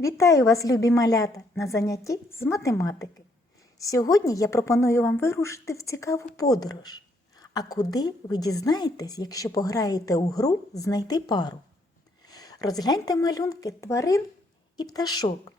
Вітаю вас, любі малята, на занятті з математики. Сьогодні я пропоную вам вирушити в цікаву подорож. А куди ви дізнаєтесь, якщо пограєте у гру Знайти пару? Розгляньте малюнки тварин і пташок.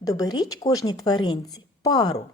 Доберіть кожній тваринці пару.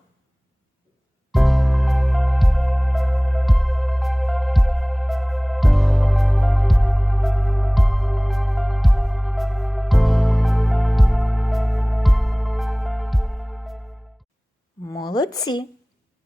Молодці.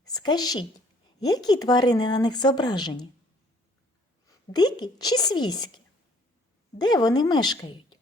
Скажіть, які тварини на них зображені? Дикі чи свійські? Де вони мешкають?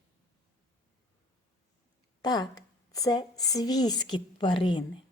Так, це свійські тварини.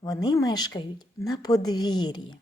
Вони мешкають на подвір'ї.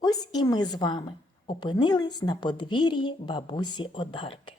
Ось і ми з вами опинились на подвір'ї бабусі Одарки.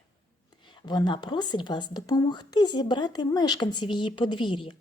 Вона просить вас допомогти зібрати мешканців її подвір'я,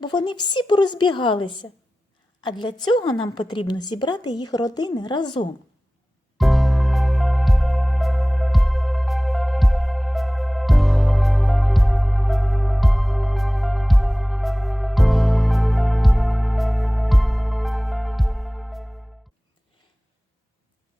бо вони всі порозбігалися. А для цього нам потрібно зібрати їх родини разом.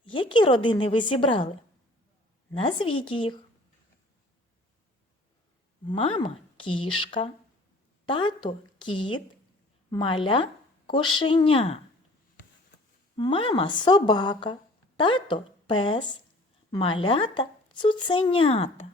Які родини ви зібрали? Назвіть їх. Мама кішка, тато кіт, маля кошеня. Мама собака, тато пес, малята цуценята.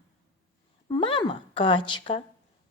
Мама качка,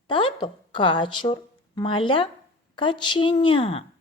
тато качур, маля каченя.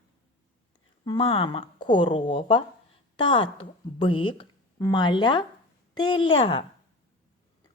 Мама корова, тато бик, маля теля.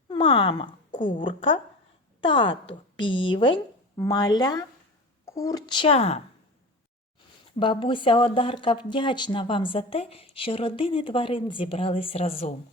Мама курка, тато півень, маля курча. Бабуся Одарка вдячна вам за те, що родини тварин зібрались разом.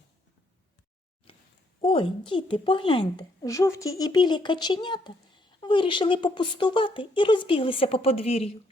Ой, діти, погляньте, жовті і білі каченята вирішили попустувати і розбіглися по подвір'ю.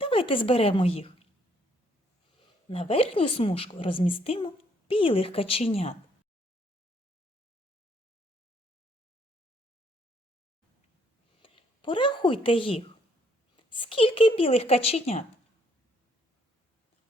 Давайте зберемо їх. На верхню смужку розмістимо білих каченят. Порахуйте їх. Скільки білих каченят?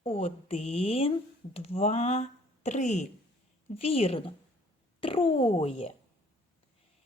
Один, два, три. Вірно, троє.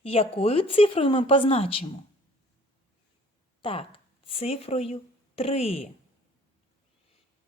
Якою цифрою ми позначимо? Так, цифрою три.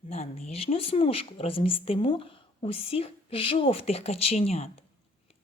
На нижню смужку розмістимо усіх жовтих каченят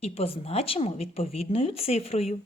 і позначимо відповідною цифрою.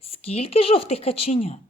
Скільки жовтих каченят?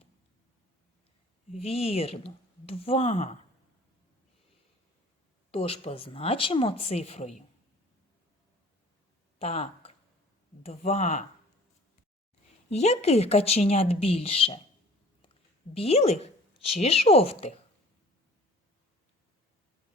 Вірно, два. Тож позначимо цифрою. Так, два. Яких каченят більше? Білих чи жовтих?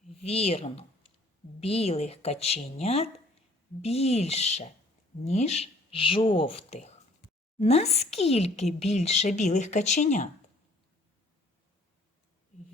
Вірно, білих каченят більше, ніж жовтих. Наскільки більше білих каченят?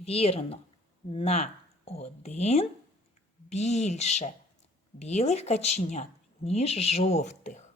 Вірно, на один більше білих каченят, ніж жовтих.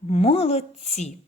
Молодці!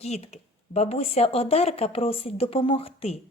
Дітки, бабуся Одарка просить допомогти.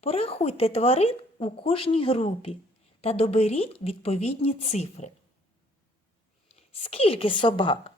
Порахуйте тварин у кожній групі та доберіть відповідні цифри. Скільки собак?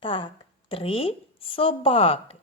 Так, три собаки.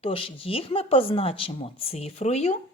Тож їх ми позначимо цифрою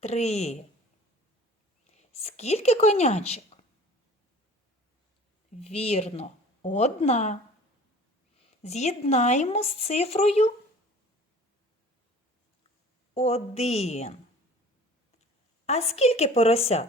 три. Скільки конячок? Вірно, одна. З'єднаємо з цифрою один. А скільки поросят?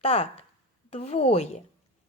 Так, двоє.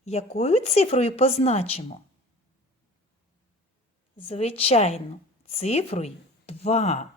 Якою цифрою позначимо? Звичайно, цифрою 2.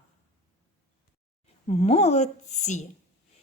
Молодці!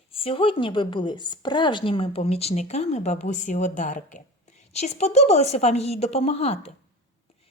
Сьогодні ви були справжніми помічниками бабусі Одарки. Чи сподобалося вам їй допомагати?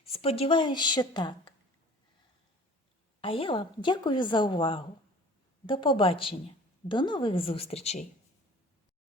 Сподіваюсь, що так. А я вам дякую за увагу. До побачення! До нових зустрічей!